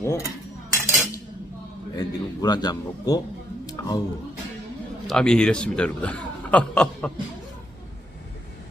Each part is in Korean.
하고 앤디는 물한 잔 먹고 아우 땀이 이랬습니다 여러분들.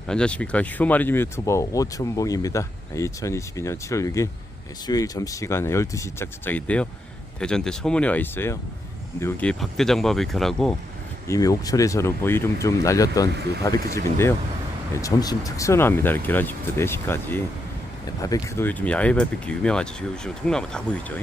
안녕하십니까? 휴마리즘 유튜버 오천봉입니다. 2022년 7월 6일 수요일 점심시간 12시 짝짝짝인데요. 대전대 서문에 와 있어요. 근데 여기 박대장 바베큐라고 이미 옥천에서는 뭐 이름 좀 날렸던 그 바베큐 집인데요. 예, 점심 특선화합니다. 이렇게 11시부터 4시까지. 예, 바베큐도 요즘 야외 바베큐 유명하죠 요즘 통나무 다 보이죠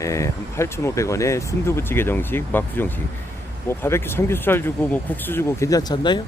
예, 한 8,500원에 순두부찌개 정식 막부 정식 뭐 바베큐 삼겹살 주고 뭐 국수 주고 괜찮지 않나요?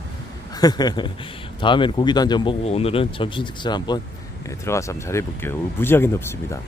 다음에는 고기도 한 점 먹고 오늘은 점심 식사 한번 예, 들어가서 한번 잘해볼게요. 무지하게 넓습니다.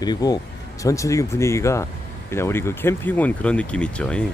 그리고 전체적인 분위기가 그냥 우리 그 캠핑 온 그런 느낌 있죠. 예,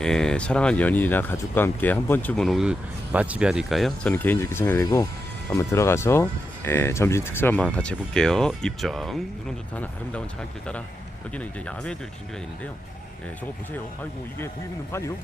예, 사랑하는 연인이나 가족과 함께 한 번쯤은 오늘 맛집이 아닐까요? 저는 개인적인 생각이고 한번 들어가서 예, 점심 특설 한번 같이 해볼게요. 입장. 눈은 좋다는 아름다운 자갈길 따라 여기는 이제 야외도 이렇게 준비가 되는데요. 예, 저거 보세요. 아이고 이게 고기 굽는 판이요.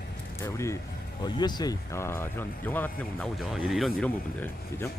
예, 우리 어, USA 아, 그런 영화 같은 데 보면 나오죠. 이런 이런, 이런 부분들 그죠?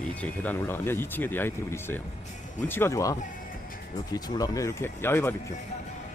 2층 계단 올라가면 2층에도 야외 테이블이 있어요. 운치가 좋아. 이렇게 2층 올라가면 이렇게 야외 바비큐.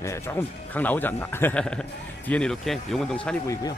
예, 조금 각 나오지 않나? 뒤에는 이렇게 용원동 산이 보이고요.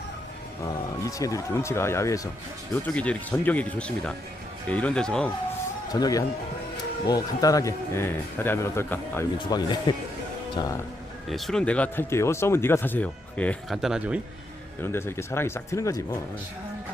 어, 2층에도 이렇게 운치가 야외에서 이쪽이 이제 이렇게 전경이 이렇게 좋습니다. 예, 이런 데서 저녁에 한 뭐 간단하게 예, 자리하면 어떨까? 아 여긴 주방이네. 자, 예, 술은 내가 탈게요. 썸은 네가 타세요. 예, 간단하죠? 이? 이런 데서 이렇게 사랑이 싹 트는 거지 뭐.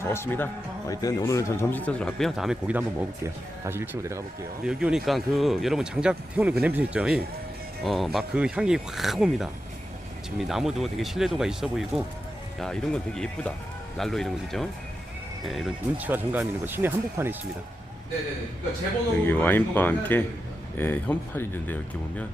좋습니다. 하여튼 오늘은 전 점심 식사로 왔고요. 다음에 고기도 한번 먹어볼게요. 다시 1층으로 내려가 볼게요. 근데 여기 오니까 그 여러분 장작 태우는 그 냄새 있죠? 이? 어, 막 그 향이 확 옵니다. 지금 이 나무도 되게 신뢰도가 있어 보이고, 야 이런 건 되게 예쁘다. 난로 이런 거 그죠? 예, 이런 운치와 정감 있는 거 시내 한복판에 있습니다. 여기 와인바와 함께 예, 현팔이 있는데 이렇게 보면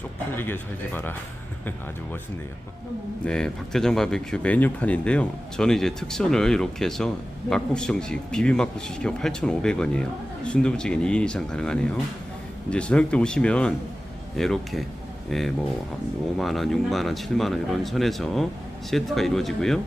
쪽팔리게 살지 마라. 아주 멋있네요. 네 박대장 바베큐 메뉴판인데요. 저는 이제 특선을 이렇게 해서 막국수 정식 비빔 막국수 시켜 8,500원이에요. 순두부찌개는 2인 이상 가능하네요. 이제 저녁 때 오시면 이렇게 예, 뭐 5만원, 6만원, 7만원 이런 선에서 세트가 이루어지고요.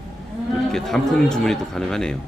또 이렇게 단품 주문이 또 가능하네요.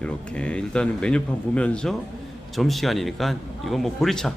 이렇게 일단 메뉴판 보면서 점심시간이니까 이건 뭐 보리차.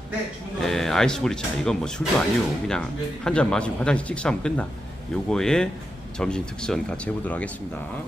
예, 아이스 보리차. 이건 뭐 술도 아니고 그냥 한 잔 마시고 화장실 찍사하면 끝나. 요거에 점심 특선 같이 해보도록 하겠습니다.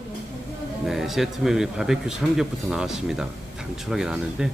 네 세트 메뉴 바베큐 삼겹부터 나왔습니다. 단촐하게 나왔는데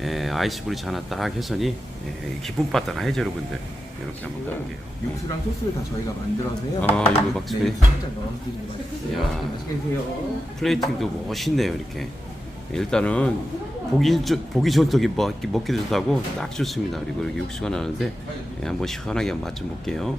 예, 아이스 보리차 하나 딱 해서니 예, 기분 빠따나해죠 여러분들. 이렇게 한번 가볼게요. 육수랑 소스를 다 저희가 만들어서요. 아 이거 박스네 네, 살짝. 맛있게 드세요. 플레이팅도 멋있네요 이렇게. 일단은 보기 좋- 보기 좋은 떡이 먹기, 먹기도 좋다고 딱 좋습니다. 그리고 여기 육수가 나는데 예, 한번 시원하게 맛 좀 볼게요.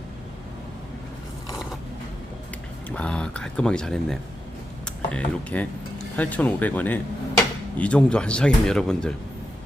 아 깔끔하게 잘했네. 예, 이렇게 8,500원에 이 정도 한상이면 여러분들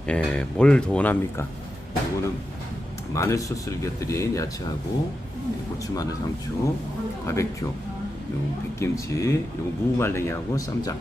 예, 뭘 더 원합니까? 이거는 마늘 소스를 곁들인 야채하고 고추 마늘 상추 바베큐 요 백김치 요거 무말랭이하고 쌈장.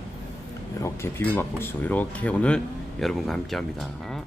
이렇게 비빔막국수. 이렇게 오늘 여러분과 함께 합니다.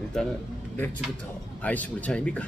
일단은 맥주부터 아이스 브리차 아닙니까?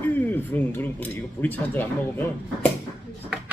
음, 부릉부릉부릉. 이거 보리차 한 잔 안 먹으면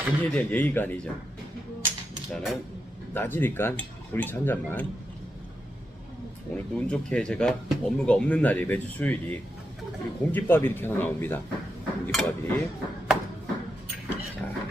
고기에 대한 예의가 아니죠. 일단은 낮이니까 보리차 한 잔만. 오늘 또운 좋게 제가 업무가 없는 날이 매주 수요일이. 그리고 공깃밥이 이렇게 하나 나옵니다. 공깃밥이 자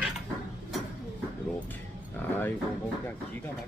이렇게 아이고 뭐 그냥 기가 막혀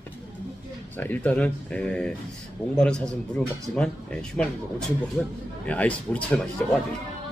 자 일단은 에, 목마른 사슴 물을 먹지만 에, 휴마는 오천 먹으면 에, 아이스 보리차를 마시죠. 원,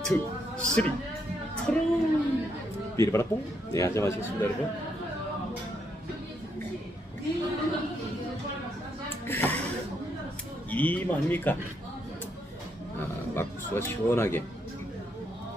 투, 쓰리 타랑 비리바라 뽕 네 한잔 마시겠습니다 여러분. 이만입니까? 아, 막국수가 시원하게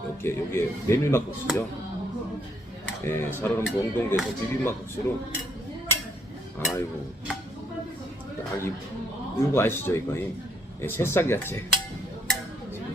이렇게 여기에 메밀 막국수죠. 예, 살얼음 동동돼서 비빔 막국수로 아이고 딱이 이거 아시죠 이거 예, 새싹 야채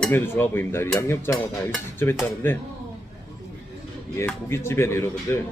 몸에도 좋아 보입니다. 이 양념장하고 다 이렇게 직접 했다는데 이게 고깃집에는 여러분들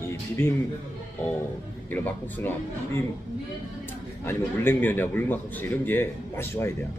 이 비빔 어 이런 막국수나 비빔 아니면 물냉면이나 물막국수 이런 게 맛이 좋아야 돼요.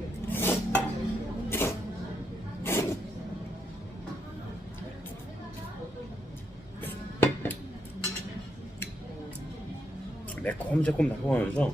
매콤 새콤 달콤하면서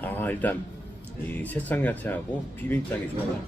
아 일단 이 새싹 야채하고 비빔장의 조합.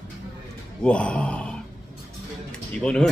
우와. 이거는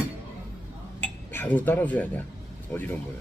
바로 따라줘야 돼. 어지러운 거예요.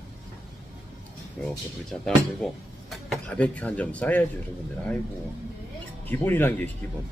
이렇게 불참 따라주고 바베큐 한 점 싸야죠, 여러분들. 아이고. 기본이란 게 기본.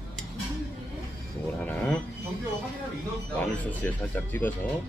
이걸 하나 마늘 소스에 살짝 찍어서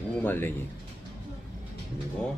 무말랭이 그리고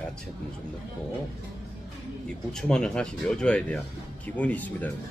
야채도 좀 넣고 이 고추마늘 하나씩 넣어줘야 돼요 기본이 있습니다 여러분.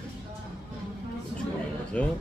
고추마늘 넣어서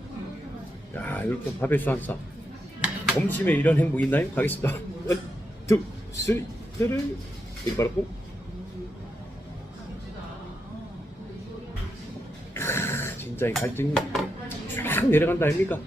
야 이렇게 바베큐 한싸 점심에 이런 행복 있나요? 가겠습니다 원, 투, 쓰리, 이렇게 바르고 크, 진짜 이 갈등이 쫙 내려간다 아닙니까?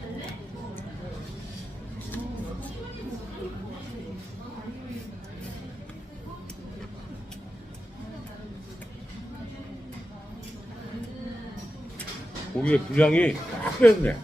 고기의 분량이 딱 뺐네.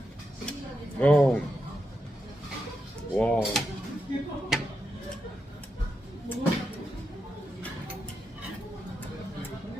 어. 와.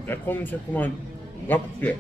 매콤새콤한 낙국수에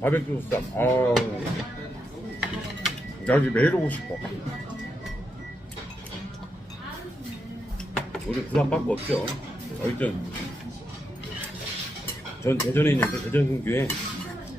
바베큐 쌈. 아. 여기 매일 오고 싶어. 우리 부산 밖에 없죠. 어쨌든 전 대전에 있는 그 대전 근교에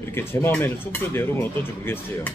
이렇게 제 마음에는 숙소인데 여러분 어떨지 모르겠어요.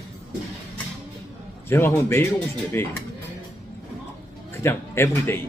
제 마음은 매일 오고 싶네 매일. 그냥 에브리데이.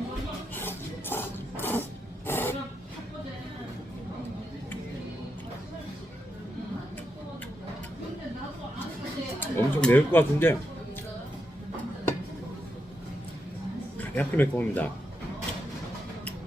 엄청 매울 것 같은데 가볍게 매콤합니다.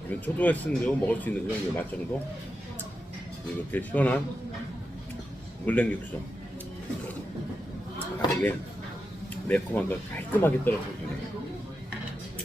이건 초등학생도 먹을 수 있는 그런 그맛 정도. 이렇게 시원한 물냉육수. 아, 이게 매콤한 걸 깔끔하게 떨어져주네.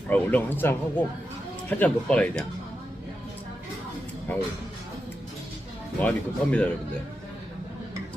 아, 올라가 한잔 하고 한잔더 빨아야 돼. 아우, 마음이 급합니다, 여러분들.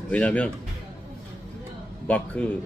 왜냐면 막 그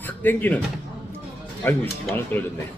확 땡기는 아이고 씨, 마늘 떨어졌네.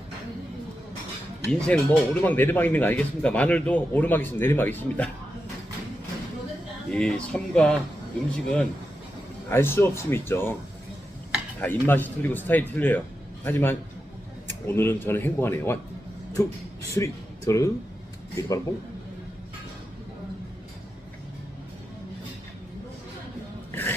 인생 뭐 오르막 내리막 있는 거 아니겠습니까? 마늘도 오르막 있으면 내리막 있습니다. 이 삶과 음식은 알 수 없음이 있죠. 다 입맛이 틀리고 스타일이 틀려요. 하지만 오늘은 저는 행복하네요. 원, 투, 쓰리, 트르. 이렇게 바로 뽕.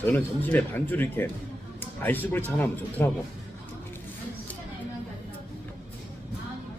저는 점심에 반주를 이렇게 아이스브리차 하나 하면 좋더라고.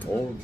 어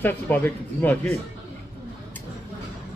텍사스 바베큐 불맛이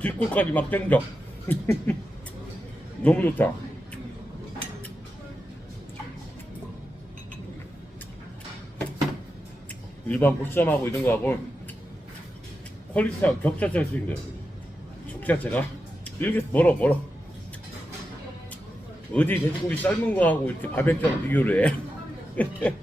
뒷골까지 막 땡겨. 너무 좋다. 일반 보쌈하고 이런 거하고 퀄리티가 격차가 있는데 격자체가. 이렇게 멀어 멀어. 어디 돼지고기 삶은 거하고 이렇게 바베큐하고 비교를 해.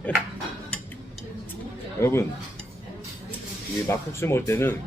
여러분 이 막국수 먹을 때는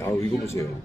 아우 이거 보세요.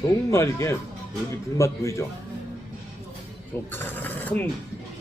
정말 이게 여기 불맛 보이죠? 저큰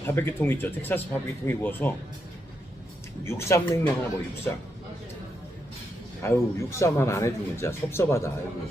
바베큐통 있죠? 텍사스 바베큐통에 구워서 육삼냉면 하나 먹어 육삼. 아유 육삼 하나 안 해주면 진짜 섭섭하다 아이고.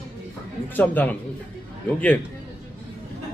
육삼도 하나 먹- 여기에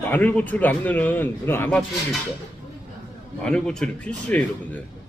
마늘고추를 안 넣는 그런 아마추어도 있어 마늘고추를 필수예요 여러분들. 아,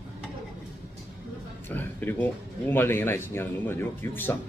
그리고 무말랭이 하나 있으면 넣으면 이렇게 육삼.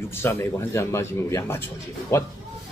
육삼 애고 한 잔 마시면 우리 아마추어지 원,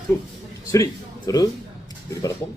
투, 쓰리 들은 여기 봐라 뽕.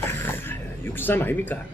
아, 육삼 아닙니까?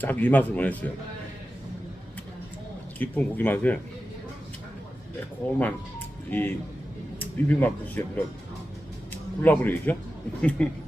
딱 이 맛을 원했어요. 깊은 고기 맛에 매콤한 이 비빔밥 국수의 그런 콜라보레이션?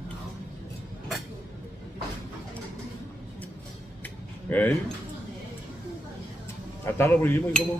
에이 다 따라버리지 뭐 이거 뭐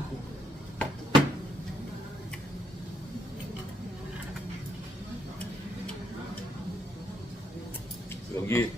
여기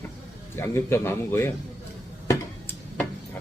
양념장 남은 거에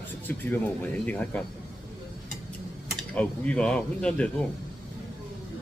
슥슥 비벼 먹으면 엔딩 할 것 같아. 아 고기가 혼자인데도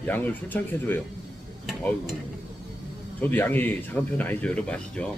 양을 술창게 줘요. 아이고 저도 양이 작은 편은 아니죠. 여러분 아시죠?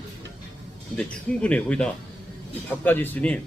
근데 충분해 거기다 이 밥까지 있으니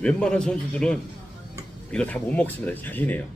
웬만한 선수들은 이거 다 못 먹습니다. 자신해요.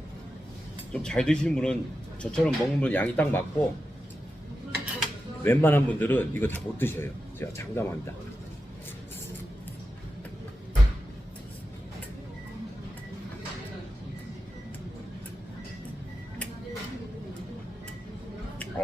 좀 잘 드시는 분은 저처럼 분 양이 딱 맞고 웬만한 분들은 이거 다 못 드셔요. 제가 장담합니다.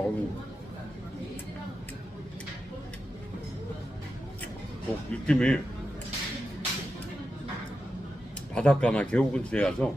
아우. 어, 느낌이 바닷가나 계곡 근처에 가서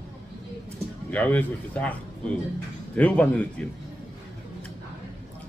야외에서 이렇게 딱그 대우받는 느낌.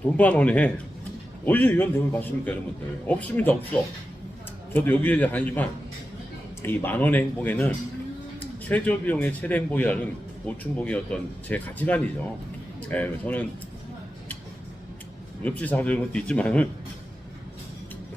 돈만 원에 어디 이런 대우를 받습니까 이런 것들 없습니다 없어. 저도 여기에 다니지만 이 만 원의 행복에는 최저 비용의 최대 행복이라는 어떤 제 가치관이죠. 예, 저는 옆집 사는 것도 있지만은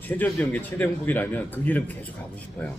최저 비용의 최대 행복이라면 그 길은 계속 가고 싶어요.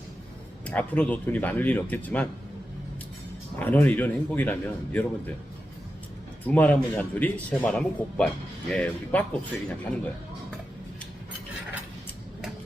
앞으로도 돈이 많을 일은 없겠지만 만 원의 이런 행복이라면 여러분들 두 말 하면 잔소리, 세 말 하면 곡발. 예, 우리 빠꾸 없어요. 그냥 가는 거야.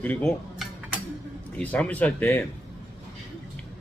그리고 이 쌈을 쌀 때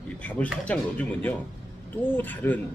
이 밥을 살짝 넣어주면요 또 다른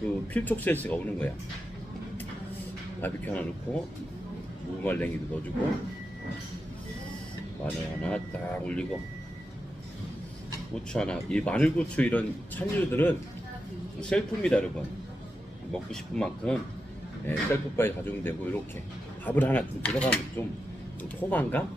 그 필촉 센스가 오는 거야. 바비큐 하나 넣고 무말랭이도 넣어주고 마늘 하나 딱 올리고 고추 하나 이 마늘고추 이런 찬류들은 셀프입니다 여러분 먹고 싶은 만큼 예, 셀프바에 가져오면 되고 이렇게 밥을 하나 좀 들어가면 좀, 좀 포만감?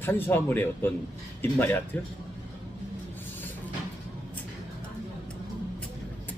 탄수화물의 어떤 입맛 야트?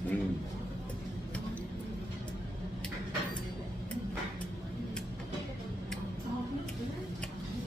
음.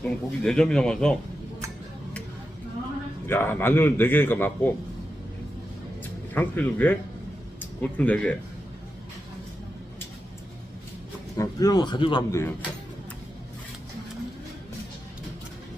그럼 고기 4점이 남아서 야 마늘은 4개니까 맞고. 상추 2개 고추 4개. 어, 필요한 거 가지고 가면 돼요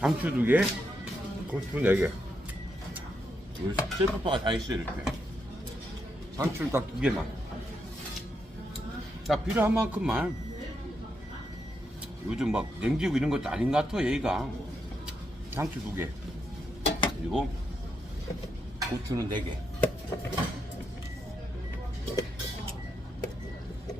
상추 2개 고추 4개. 우리 셰프파가 다 있어요 이렇게. 상추를 딱 2개만. 딱 필요한 만큼만 요즘 막 냉기고 이런 것도 아닌 것 같아 얘가. 상추 2개. 그리고 고추는 4개.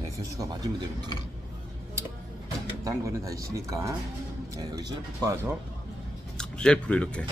네, 개수가 맞으면 돼 이렇게. 딴 거는 다 있으니까. 네, 여기 셀프 봐서 셀프로 이렇게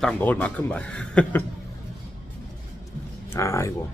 딱 먹을 만큼만. 아이고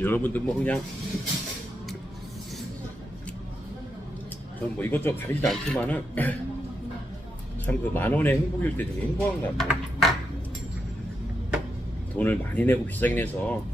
여러분들 뭐 그냥 저는 뭐 이것저것 가리지 않지만은 참 그 만원의 행복일 때 되게 행복한 것 같아요. 돈을 많이 내고 비싸게 내서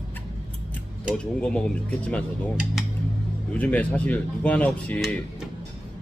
더 좋은 거 먹으면 좋겠지만 저도 요즘에 사실 누구 하나 없이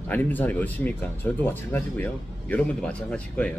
안 힘든 사람이 몇십니까? 저도 마찬가지고요. 여러분도 마찬가지일 거예요.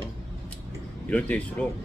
이럴 때일수록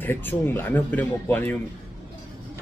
대충 라면 끓여 먹고 아니면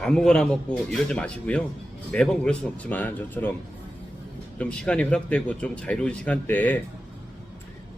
아무거나 먹고 이러지 마시고요. 매번 그럴 수는 없지만 저처럼 좀 시간이 허락되고 좀 자유로운 시간대에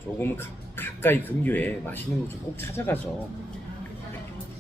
조금은 가, 가까이 근교에 맛있는 곳을 꼭 찾아가서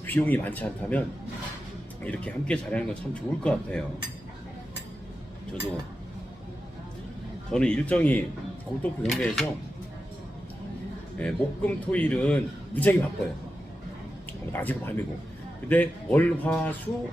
비용이 많지 않다면 이렇게 함께 자리하는 건 참 좋을 것 같아요. 저도 저는 일정이 골도프 경기에서 예, 목금토일은 무지하게 바빠요. 낮이고 밤이고. 근데 월, 화, 수,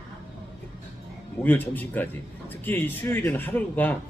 목요일 점심까지. 특히 이 수요일은 하루가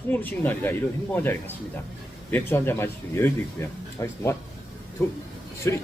통으로 쉬는 날이라 이런 행복한 자리 같습니다. 맥주 한 잔 마시는 여유도 있고요. 알겠습니다. 원, 투, 쓰리,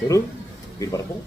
두루, 이리 바라보.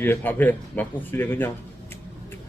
고기에 밥에 막국수에 그냥.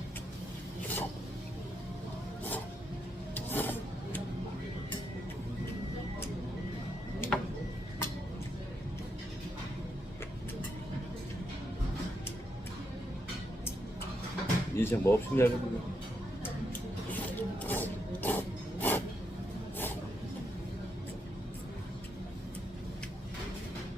인생 뭐 없으냐 그러면?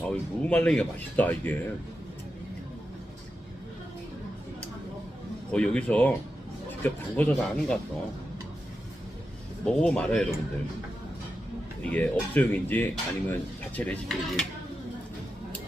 아우 무말랭이가 맛있다 이게. 거의 여기서 직접 담궈져서 하는 것 같아. 먹어보면 알아요 여러분들. 이게 업소용인지 아니면 자체 레시피인지.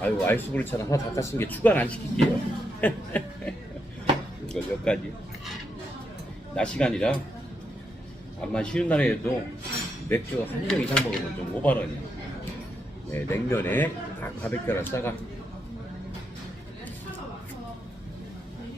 아이고 아이스브루차는 하나 게 추가는 안 시킬게요. 이거 몇 가지? 낮 시간이라 암만 쉬는 날에도 맥주 한 병 이상 먹으면 좀 오바러냐 네, 냉면에 닭 바베큐 하나 싸가.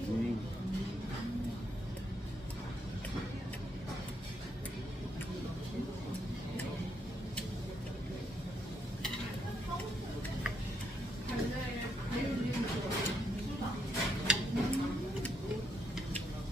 음.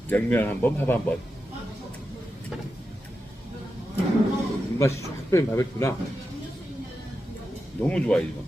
냉면 한번 밥 한번 입 맛이 쫙 빼는 바베큐나. 너무 좋아요 이거.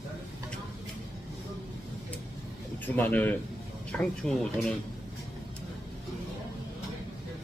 고추 마늘 상추 저는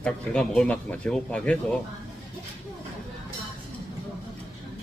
딱 제가 먹을 만큼만 재고파하게 해서.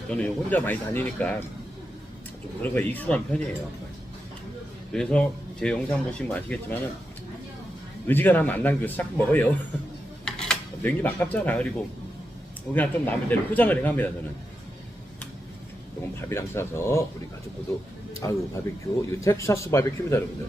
저는 혼자 많이 다니니까 좀 그런 거 익숙한 편이에요. 그래서 제 영상 보시면 아시겠지만은 의지가라면 안 남기고 싹 먹어요. 냉기면 아깝잖아. 그리고 그냥 좀 남을 때는 포장을 해갑니다 저는. 이건 밥이랑 싸서 우리 가족들도 아유 바베큐. 이거 텍사스 바베큐입니다 여러분들.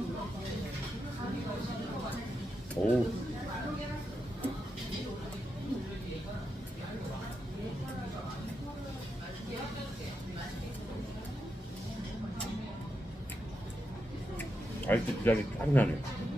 오 아이스 부장이 딱 나네 오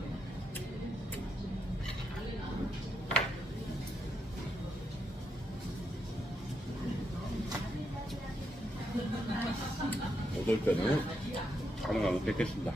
뵙겠습니다.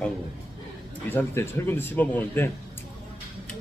아우, 20, 30대 철근도 씹어 먹었는데,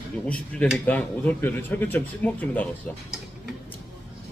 이제 50주 되니까 오돌뼈를 철근처럼 씹어 먹지면 나갔어.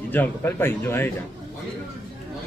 인정할 거 빨리빨리 인정해야지.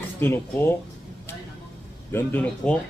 국도 넣고, 면도 넣고,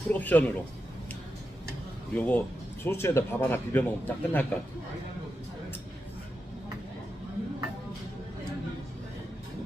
풀옵션으로. 요거 소스에다 밥 하나 비벼 먹으면 딱 끝날 것 같아.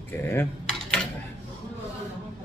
이렇게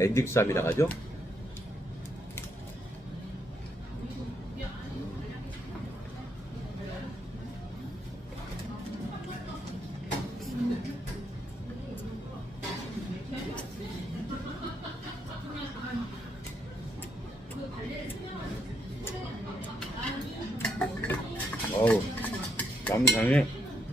엔직쌈이라 가죠.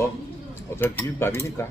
거 어차피 비빔밥이니까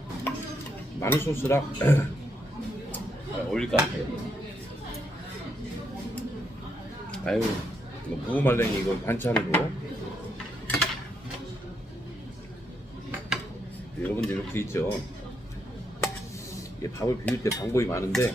마늘 소스랑 올릴 것 같아요. 아유, 이거 무말랭이 이거 반찬으로. 여러분들 이렇게 있죠. 밥을 비빌 때 방법이 많은데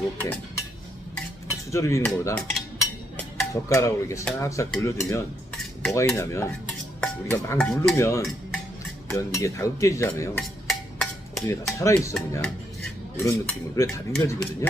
이렇게 수저를 비는 것보다 젓가락으로 이렇게 싹싹 돌려주면 뭐가 있냐면 우리가 막 누르면 면 이게 다 으깨지잖아요. 그게 다 살아있어 그냥 이런 느낌으로 그래 다 비벼지거든요.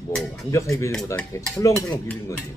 뭐 완벽하게 비비는 것보다 이렇게 설렁설렁 비비는 거지.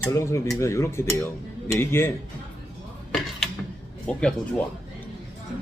설렁설렁 비비면 이렇게 돼요. 근데 이게 먹기가 더 좋아.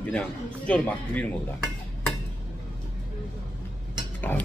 그냥 수저로 막 비비는. 아유.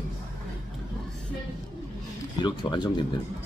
이렇게 완성되면 되는 거야.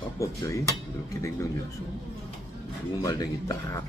깍법저이 이렇게 냉면 육 수 무말랭이 딱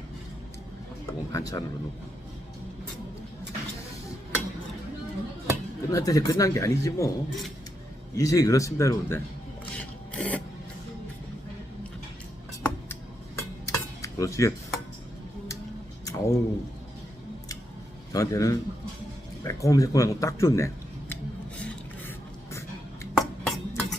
이건 반찬으로 넣고. 때 끝난 게 아니지 뭐. 인생이 그렇습니다 여러분들. 그렇지. 아우 저한테는 매콤 새콤하고 딱 좋네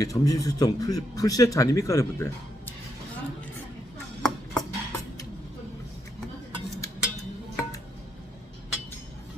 이게 점심 식점 풀, 풀세트 아닙니까 여러분들?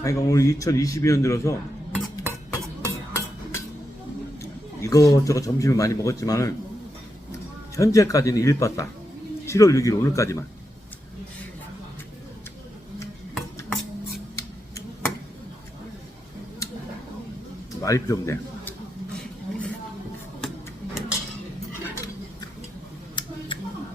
아니, 오늘 2022년 들어서 이것저것 점심을 많이 먹었지만은 현재까지는 일 봤다. 7월 6일 오늘까지만. 말이 필요 없네.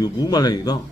이거 무말랭이가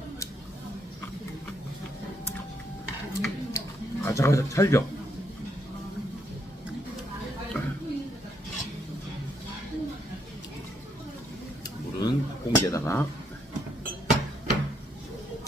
아삭아삭 찰죠? 물은 공기에다가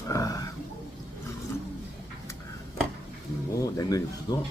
아. 그리고 냉면 육수도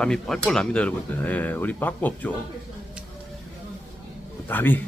땀이 뻘뻘 납니다 여러분들. 예, 우리 빠꾸 없죠? 땀이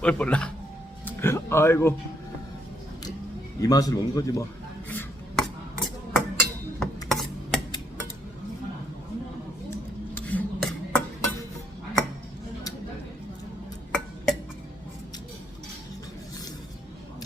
뻘뻘 나. 아이고. 이 맛을 온 거지 뭐.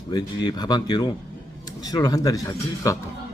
왠지 밥 한 끼로 7월 한 달이 잘 풀릴 것 같아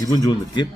기분 좋은 느낌?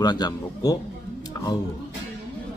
물 한 잔 먹고 아우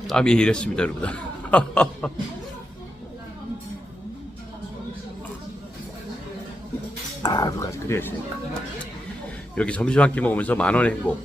땀이 이랬습니다 여러분 아 누가지 그랬으니까? 이렇게 점심 한 끼 먹으면서 만원의 행복.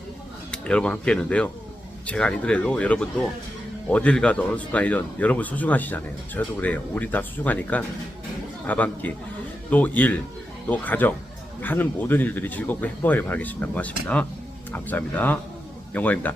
여러분 함께 했는데요. 제가 아니더라도 여러분도 어딜 가도 어느 순간이든 여러분 소중하시잖아요. 저도 그래요. 우리 다 소중하니까 밥 한 끼 또 일 또 가정 하는 모든 일들이 즐겁고 행복하길 바라겠습니다. 고맙습니다. 감사합니다 영광입니다.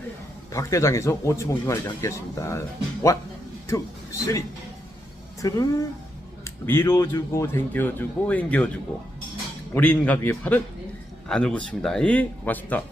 박대장에서 오치봉 휴만이지 함께 했습니다. 원, 투, 쓰리. 트르 밀어주고 당겨주고 앵겨주고 우리 인간 중에 팔은 안 울고 있습니다. 이 고맙습니다